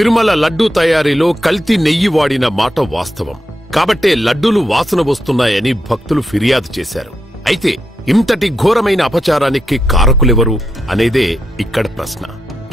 తిరుమల లడ్డూ తయారీలో కల్తీ నెయ్యి వాడిన మాట వాస్తవం. కాబట్టే లడ్డూలు వాసన వస్తున్నాయని భక్తులు ఫిర్యాదు చేశారు. అయితే ఇంతటి ఘోరమైన అపచారానికి కారకులెవరు అనేదే ఇక్కడ ప్రశ్న.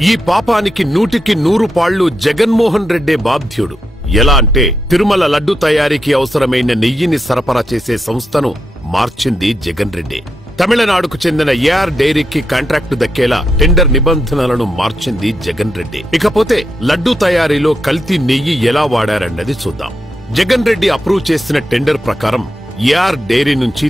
ఈ పాపానికి నూటికి నూరు పాళ్ళు జగన్మోహన్ రెడ్డే బాధ్యుడు. ఎలా అంటే తిరుమల లడ్డు తయారీకి అవసరమైన నెయ్యిని సరఫరా చేసే సంస్థను మార్చింది జగన్ రెడ్డి. తమిళనాడుకు చెందిన ఏఆర్ డైరీకి కాంట్రాక్టు దక్కేలా టెండర్ నిబంధనలను మార్చింది జగన్ రెడ్డి. ఇకపోతే లడ్డు తయారీలో కల్తీ నెయ్యి ఎలా వాడారన్నది చూద్దాం. జగన్ రెడ్డి అప్రూవ్ చేసిన టెండర్ ప్రకారం ఏఆర్ డైరీ నుంచి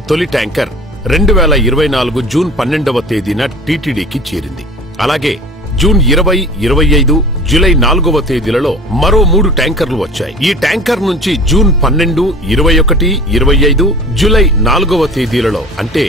తొలి ట్యాంకర్ రెండు వేల ఇరవై నాలుగు జూన్ పన్నెండవ తేదీన టీటీడీకి చేరింది. అలాగే జూన్ ఇరవై ఇరవై ఐదు జూలై నాలుగవ తేదీలలో మరో మూడు ట్యాంకర్లు వచ్చాయి. ఈ ట్యాంకర్ నుంచి జూన్ పన్నెండు ఇరవై ఒకటి ఇరవై ఐదు జూలై నాలుగవ తేదీలలో అంటే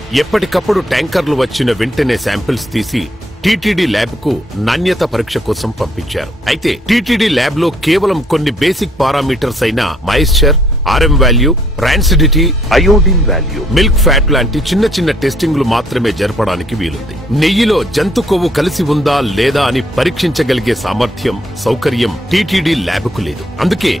ఎప్పటికప్పుడు ట్యాంకర్లు వచ్చిన వెంటనే శాంపిల్స్ తీసి టీటీడీ ల్యాబ్కు నాణ్యత పరీక్ష కోసం పంపించారు. అయితే టీటీడీ ల్యాబ్లో కేవలం కొన్ని బేసిక్ పారామీటర్స్ అయిన moisture RM value rancidity iodine value. Milk fat లాంటి చిన్న చిన్న టెస్టింగ్లు మాత్రమే జరపడానికి వీలుంది. నెయ్యిలో జంతు కొవ్వు కలిసి ఉందా లేదా అని పరీక్షించగలిగే సామర్థ్యం సౌకర్యం టీటీడీ ల్యాబ్కు లేదు. అందుకే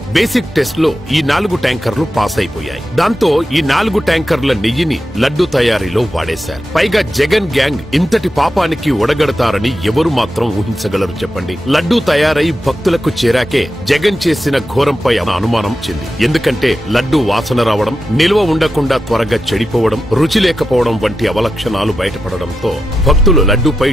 బేసిక్ టెస్ట్లో ఈ నాలుగు ట్యాంకర్లు పాస్ అయిపోయాయి. దాంతో ఈ నాలుగు ట్యాంకర్ల నెయ్యిని లడ్డు తయారీలో వాడేశారు. పైగా జగన్ గ్యాంగ్ ఇంతటి పాపానికి ఒడగడతారని ఎవరు మాత్రం ఊహించగలరు చెప్పండి. లడ్డు తయారై భక్తులకు చేరాకే జగన్ చేసిన ఘోరంపై అనుమానం చెంది. ఎందుకంటే లడ్డు వాసన రావడం నిల్వ ఉండకుండా త్వరగా చెడిపోవడం రుచి లేకపోవడం వంటి అవలక్షణాలు బయటపడడంతో భక్తులు లడ్డూపై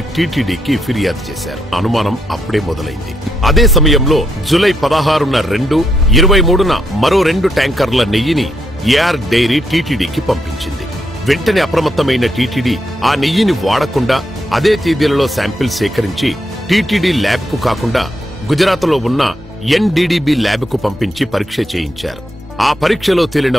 టీటీడీకి ఫిర్యాదు చేశారు. అనుమానం అప్పుడే మొదలైంది. అదే సమయంలో జులై పదహారున రెండు ఇరవై మూడున మరో రెండు ట్యాంకర్ల నెయ్యిని ఏఆర్ డైరీ టీటీడీకి పంపించింది. వెంటనే అప్రమత్తమైన టీటీడీ ఆ నెయ్యిని వాడకుండా అదే తేదీలలో శాంపిల్ సేకరించి టీటీడీ ల్యాబ్కు కాకుండా గుజరాత్లో ఉన్న ఎన్డీడీబీ ల్యాబ్కు పంపించి పరీక్ష చేయించారు. ఆ పరీక్షలో తేలిన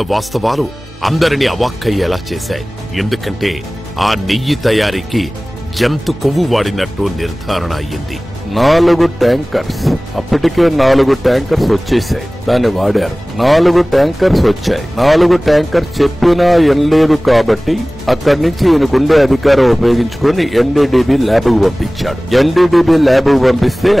వాస్తవాలు అందరినీ అవాక్కయ్యేలా చేశాయి. ఎందుకంటే ఆ నెయ్యి తయారీకి జంతు కొవ్వు వాడినట్టు నిర్ధారణ అయ్యింది. నాలుగు ట్యాంకర్స్. అప్పటికే నాలుగు ట్యాంకర్స్ వచ్చేసాయి దాన్ని వాడారు. నాలుగు ట్యాంకర్స్ వచ్చాయి. నాలుగు ట్యాంకర్స్ చెప్పినా ఎనలేదు కాబట్టి అక్కడి నుంచి ఈయనకుండే అధికారం ఉపయోగించుకొని ఎన్డీడీబీ ల్యాబ్కు పంపించాడు. ఎన్డీడీబీ ల్యాబ్కు పంపిస్తే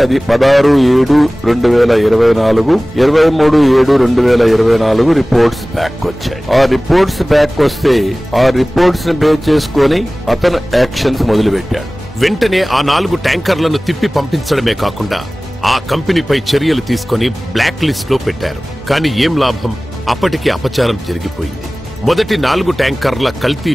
అది పదహారు ఏడు రెండు వేల ఇరవై నాలుగు ఇరవై మూడు ఏడు రెండు వేల ఇరవై నాలుగు రిపోర్ట్స్ బ్యాక్ వచ్చాయి. ఆ రిపోర్ట్స్ బ్యాక్ వస్తే ఆ రిపోర్ట్స్ని బేస్ చేసుకొని అతను యాక్షన్స్ పెట్టాడు. వెంటనే ఆ నాలుగు ట్యాంకర్లను తిప్పి పంపించడమే కాకుండా ఆ కంపెనీపై చర్యలు తీసుకొని బ్లాక్ లిస్ట్లో పెట్టారు. కానీ ఏం లాభం? అప్పటికి అపచారం జరిగిపోయింది. మొదటి నాలుగు ట్యాంకర్ల కల్తీ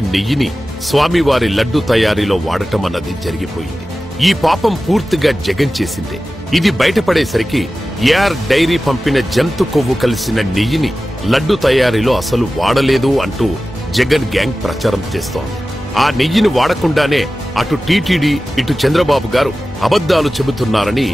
నెయ్యిని స్వామివారి లడ్డు తయారీలో వాడటం అన్నది జరిగిపోయింది. ఈ పాపం పూర్తిగా జగన్ చేసిందే. ఇది బయటపడేసరికి ఏఆర్ డైరీ పంపిన జంతు కొవ్వు కలిసిన నెయ్యిని లడ్డు తయారీలో అసలు వాడలేదు అంటూ జగన్ గ్యాంగ్ ప్రచారం చేస్తోంది. ఆ నెయ్యిని వాడకుండానే అటు టీటీడీ ఇటు చంద్రబాబు గారు అబద్ధాలు చెబుతున్నారని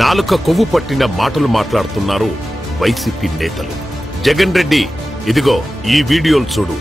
నాలుక కొవ్వు పట్టిన మాటలు మాట్లాడుతున్నారు వైసీపీ నేతలు. జగన్ రెడ్డి ఇదిగో ఈ వీడియోలు చూడు.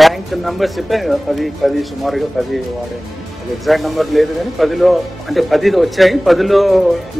ట్యాంక్ నంబర్ చెప్పాను కదా పది పది సుమారుగా పది వాడాను. ఎగ్జాక్ట్ నెంబర్ లేదు కానీ పదిలో అంటే పది వచ్చాయి. పదిలో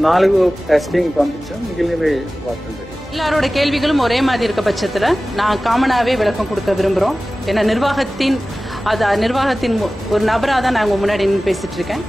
నాలుగు టెస్టింగ్ పంపించాం మిగిలినవి వాడుతుంది எல்லாரோட கேள்விகளும் ஒரே மாதிரி இருக்க பட்சத்தில் நான் காமனாகவே விளக்கம் கொடுக்க விரும்புகிறோம் ஏன்னா நிர்வாகத்தின் அது நிர்வாகத்தின் மு- ஒரு நபராக தான் நாங்கள் முன்னாடி நின்னு பேசிட்டு இருக்கேன்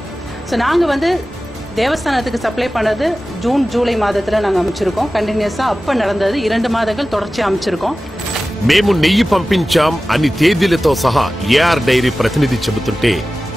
ஸோ நாங்கள் வந்து தேவஸ்தானத்துக்கு சப்ளை பண்ணது ஜூன் ஜூலை மாதத்தில் நாங்கள் அமைச்சிருக்கோம் கண்டினியூஸாக அப்போ நடந்தது இரண்டு மாதங்கள் தொடர்ச்சியாக அமைச்சிருக்கோம் మేము నెయ్యి పంపించాం అని తేదీలతో సహా ఏఆర్ డైరీ ప్రతినిధి చెబుతుంటే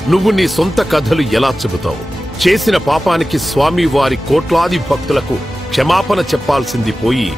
నువ్వు నీ సొంత కథలు ఎలా చెబుతావు చేసిన పాపానికి స్వామి వారి కోట్లాది భక్తులకు క్షమాపణ చెప్పాల్సింది పోయి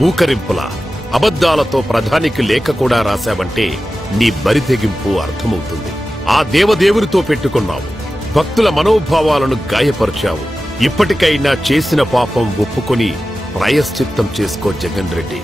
భూకరింపులా అబద్ధాలతో ప్రధానికి లేఖ కూడా రాశావంటే నీ బరితెగింపు అర్థమవుతుంది. ఆ దేవదేవుడితో పెట్టుకున్నావు. భక్తుల మనోభావాలను గాయపరిచావు. ఇప్పటికైనా చేసిన పాపం ఒప్పుకొని ప్రాయశ్చిత్తం చేసుకో జగన్ రెడ్డి.